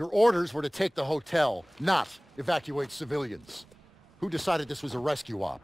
Your orders were to take the hotel, not evacuate civilians. Who decided this was a rescue op?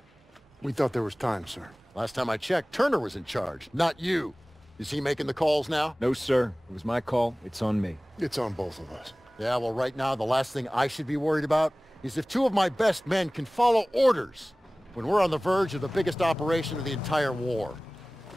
We thought there was time, sir. Last time I checked, Turner was in charge, not you. Is he making the calls now? No, sir. It was my call. It's on me. It's on both of us. Yeah, well, right now, the last thing I should be worried about is if two of my best men can follow orders when we're on the verge of the biggest operation of the entire war.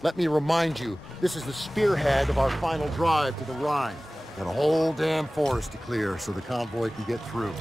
Let me remind you, this is the spearhead of our final drive to the Rhine. Got a whole damn forest to clear so the convoy can get through.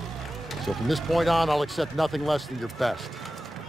So from this point on, I'll accept nothing less than your best.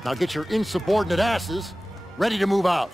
Now get your insubordinate asses ready to move out.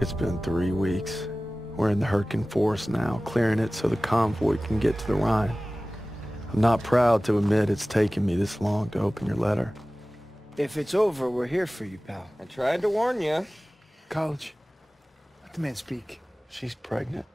It's been three weeks. We're in the Hurtgen Forest now, clearing it so the convoy can get to the Rhine. I'm not proud to admit it's taken me this long to open your letter. If it's over, we're here for you, pal. I tried to warn you. College, Let the man speak. she's pregnant.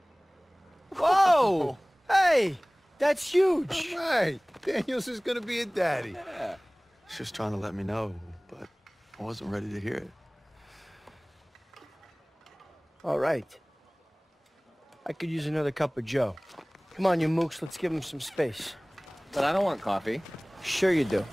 Whoa! hey! That's huge! Right. Daniels is gonna be a daddy. Yeah. She was trying to let me know, but I wasn't ready to hear it. All right. I could use another cup of joe. Come on, you mooks, let's give him some space. But I don't want coffee. Sure you do.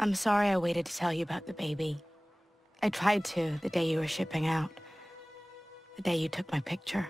I'm sorry I waited to tell you about the baby. I tried to the day you were shipping out. The day you took my picture.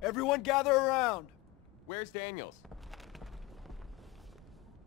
Everyone gather around. Where's Daniels?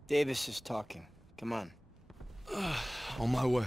Davis is talking. Come on. On my way.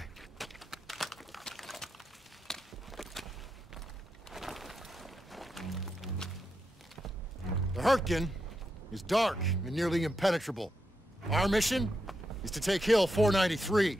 The Hurtgen is dark and nearly impenetrable. Our mission is to take Hill 493.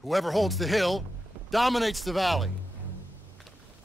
Whoever holds the hill dominates the valley.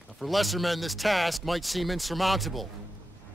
Now, for lesser men, this task might seem insurmountable.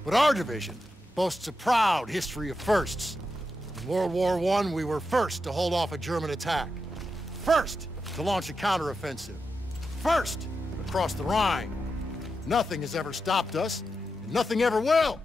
But our division boasts a proud history of firsts. In World War I, we were first to hold off a German attack. First to launch a counteroffensive. First across the Rhine. Nothing has ever stopped us, and nothing ever will.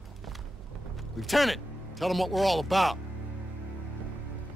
Lieutenant, tell them what we're all about.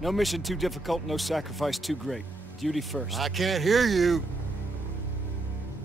No mission too difficult, no sacrifice too great. Duty first. I can't hear you.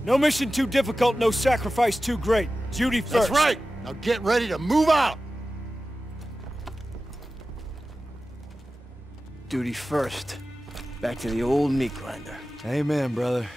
No mission too difficult, no sacrifice too great. Duty first. That's right. Now get ready to move out. Duty first. Back to the old meat grinder. Amen, brother.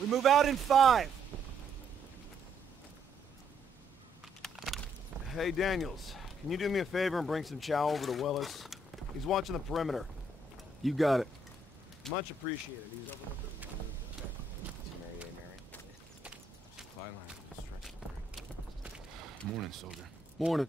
We move out in five. Hey, Daniels, can you do me a favor and bring some chow over to Willis? He's watching the perimeter. You got it. Much appreciated. He's over the... Morning, soldier. Morning.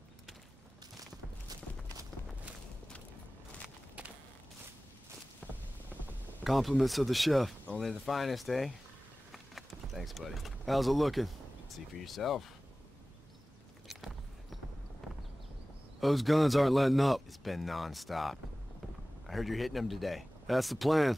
Compliments of the chef. Only the finest, eh? Thanks, buddy. How's it looking? See for yourself. Those guns aren't letting up. It's been non-stop. I heard you're hitting them today. That's the plan.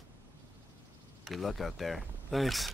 Good luck out there. Thanks.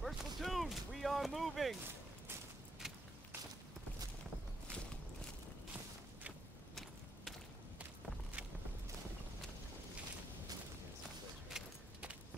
First platoon, we are moving.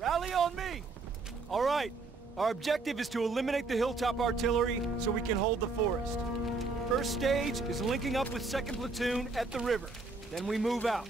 Rally on me! All right. Our objective is to eliminate the hilltop artillery so we can hold the forest. First stage is linking up with second platoon at the river. Then we move out.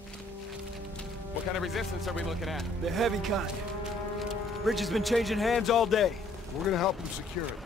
What kind of resistance are we looking at? The heavy kind. Bridge has been changing hands all day. We're gonna help him secure it.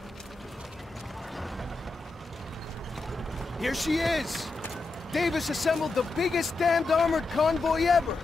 Here she is! Davis assembled the biggest damned armored convoy ever!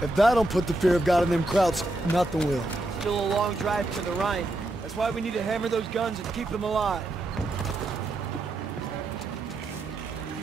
If that don't put the fear of God in them Krauts, nothing will. Still a long drive to the Rhine. That's why we need to hammer those guns and keep them alive.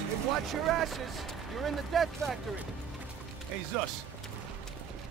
Hey, watch your asses! You're in the death factory! Hey, Zus.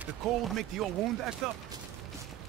The cold make the old wound act up?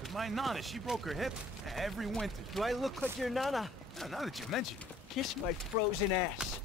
Cause my Nana, she broke her hip every winter. Do I look like your nana? Now, now that you mention it, Kiss my frozen ass.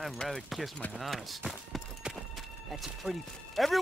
I'd rather kiss my Nanas. That's a pretty... Every...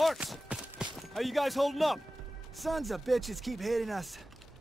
Parks, how you guys holding up? Sons of bitches keep hitting us.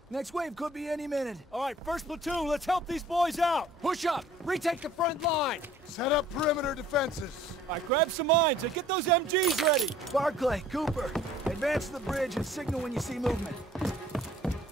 Next wave could be any minute. All right, first platoon, let's help these boys out. Push up! Retake the front line! Set up perimeter defenses. All right, grab some mines and get those MGs ready. Barclay, Cooper, advance to the bridge and signal when you see movement.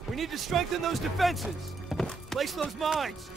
We need to strengthen those defenses. Place those mines.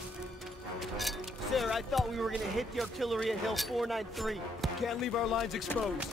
Sir, I thought we were gonna hit the artillery at Hill 493. Can't leave our lines exposed.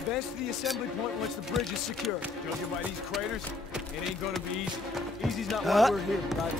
We'll advance to the assembly point once the bridge is secure. Judging by these craters, it ain't gonna be easy. Easy's not why uh. we're here, right?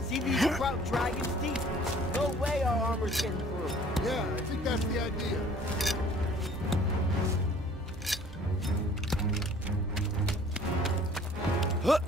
See these Kraut dragon's teeth? No way our armor's getting through. Yeah, I think that's the idea. Huh.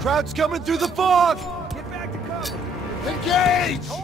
Kraut's coming through the fog! Get back to cover. Engage!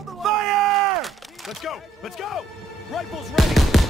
Let's go! Let's go! Rifles ready!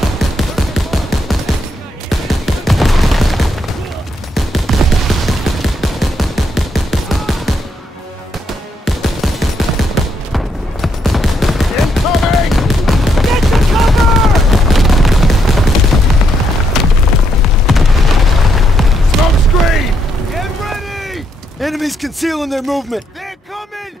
Concealing their movement. They're coming!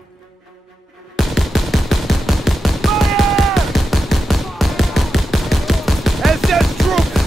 Fire! SS troops!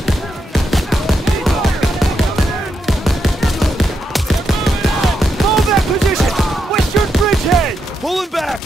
Hold that position! Western bridgehead! Pulling back.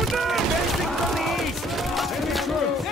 Advancing from the east! Enemy troops!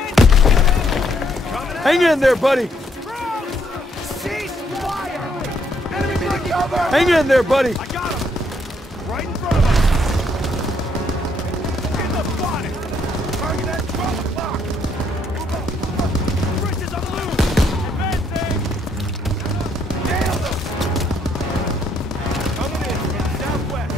Hang in there, buddy. Cease fire! Enemy! Hang in there, buddy.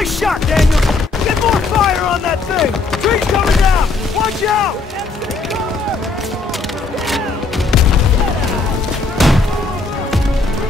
Nice shot, Daniel! Get more fire on that thing! Tree's coming down! Watch out!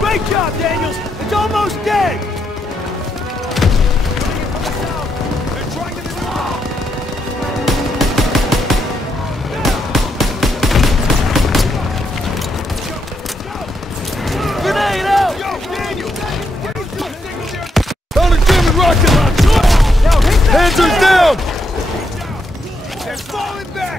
Great job, Daniels! It's almost dead!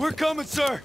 We're coming, sir.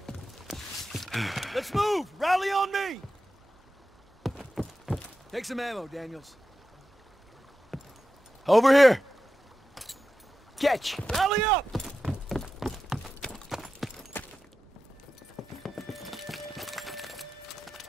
Let's move! Rally on me! Take some ammo, Daniels. Over here. Catch! Rally up!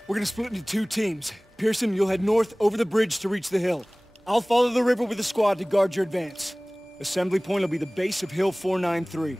We're gonna split into two teams. Pierson, you'll head north over the bridge to reach the hill. I'll follow the river with a squad to guard your advance. Assembly point will be the base of Hill 493.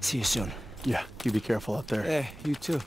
See you soon. Yeah, you be careful out there. Hey, you too.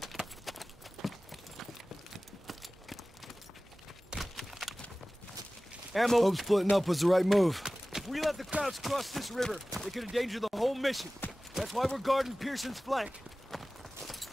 Ammo. Hope splitting up was the right move. If we let the Krauts cross this river, they could endanger the whole mission. That's why we're guarding Pierson's flank.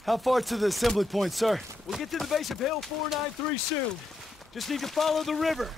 How far to the assembly point, sir? We'll get to the base of Hill 493 soon. Just need to follow the river.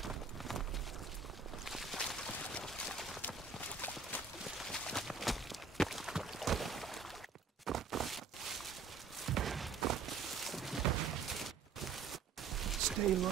Stay low.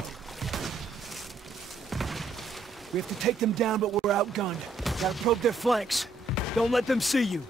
We have to take them down, but we're outgunned. Gotta probe their flanks. Don't let them see you.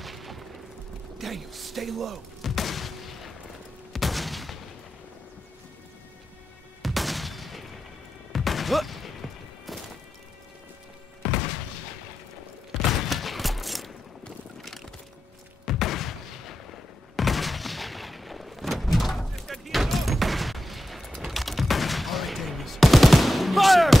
Fire!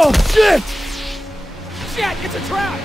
Oh, shit! Shit, it's a trap!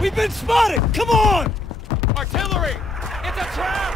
We've been spotted! Come on! Artillery! It's a trap!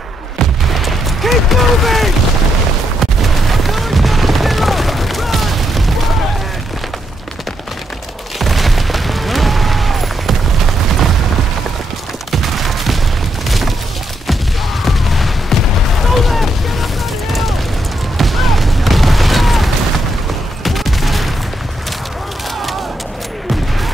Keep moving!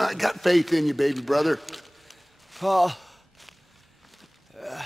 I got faith in you, baby brother. Paul. Uh,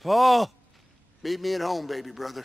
Paul. Meet me at home, baby brother.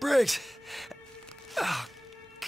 Briggs. Oh,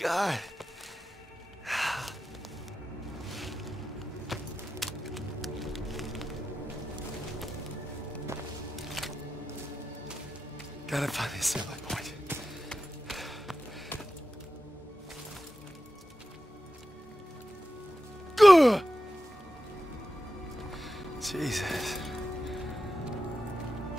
God.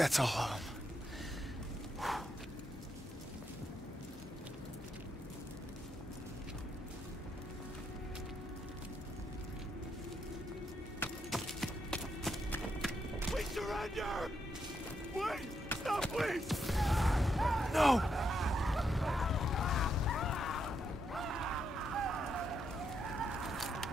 That's all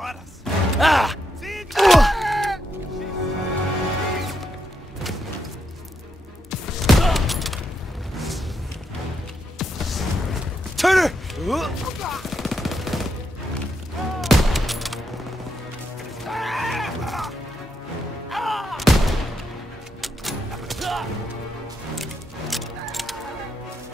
Spadas!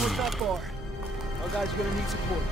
Something's not far. Our guys are gonna need support.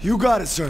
You got it, sir.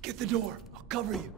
Get the door. I'll cover you.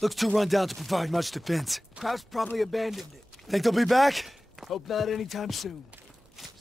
Looks too run down to provide much defense. Krauts probably abandoned it. Think they'll be back? Hope not anytime soon.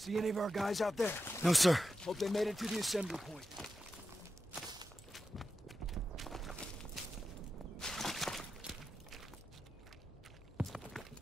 See any of our guys out there? No, sir. Hope they made it to the assembly point.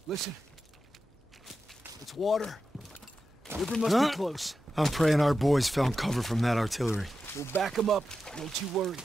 Listen. It's water. River must Huh? be close. I'm praying our boys found cover from that artillery. We'll back them up. Don't you worry.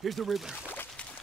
Here's the river.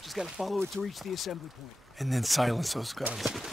Just gotta follow it to reach the assembly point. And then silence those guns.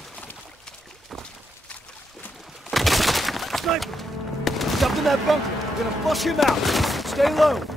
Sniper! He's in that bunker. We're gonna flush him out. Stay low.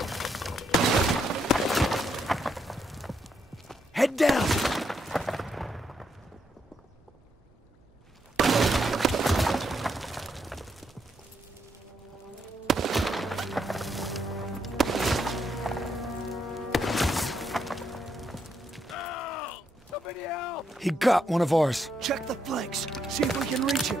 Got one of ours. Check the flanks. See if we can reach him.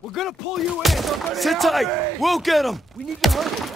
We're gonna pull you in. Somebody Sit tight. me! We'll get him. We need to hurry.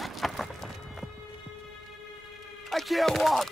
I can't walk.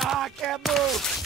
Ah, I can't move.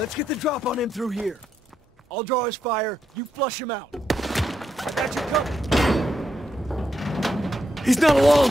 Let's get the drop on him through here. I'll draw his fire. You flush him out. I got you covered. He's not alone.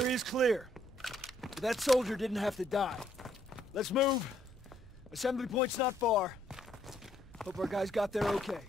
Area's clear. But that soldier didn't have to die. Let's move. Assembly point's not far. Hope our guys got there okay.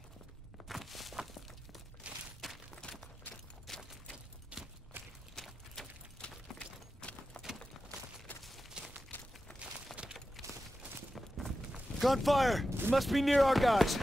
Gunfire! We must be near our guys.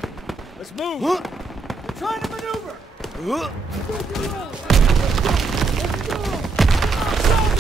Let's move! We're trying to maneuver!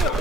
We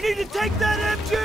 need to take that MG!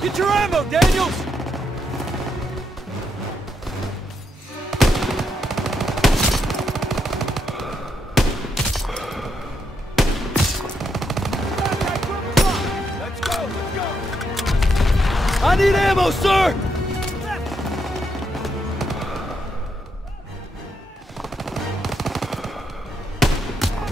Get your ammo, Daniels! Need sir!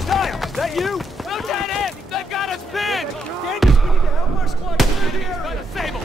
Style, is that you? Lieutenant! They've got us pinned! Daniels, we need to help our squad clear the area! Sable!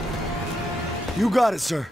You got it, sir.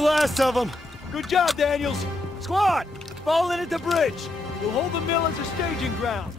The last of them. Good job, Daniels. Squad, fall in at the bridge. We'll hold the mill as a staging ground.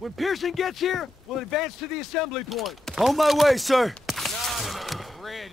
When Pierson gets here, we'll advance to the assembly point. On my way, sir. Bridge.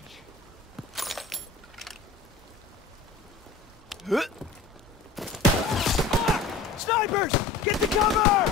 Snipers! Get to cover!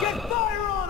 Get fire on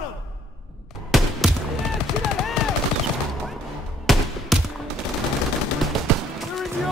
the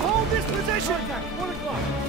hold this position! One o'clock!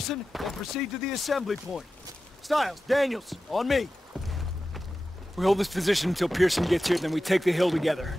Pierson and proceed to the assembly point. Stiles, Daniels, on me. We hold this position until Pierson gets here, then we take the hill together.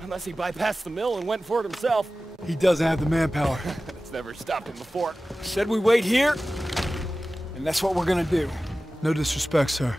Unless he bypassed the mill and went for it himself. He doesn't have the manpower. It's never stopped him before. Said we wait here, and that's what we're gonna do. No disrespect, sir.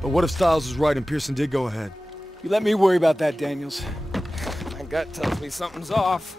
But what if Stiles was right and Pierson did go ahead? You let me worry about that, Daniels. My gut tells me something's off.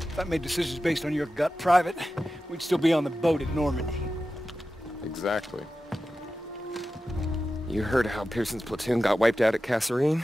If I made decisions based on your gut, Private, we'd still be on the boat at Normandy. Exactly. You heard how Pierson's platoon got wiped out at Kasserine?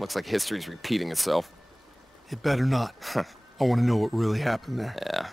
Looks like history's repeating itself. It better not. I want to know what really happened there. Yeah.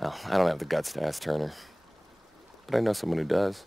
Well, I don't have the guts to ask Turner. But I know someone who does.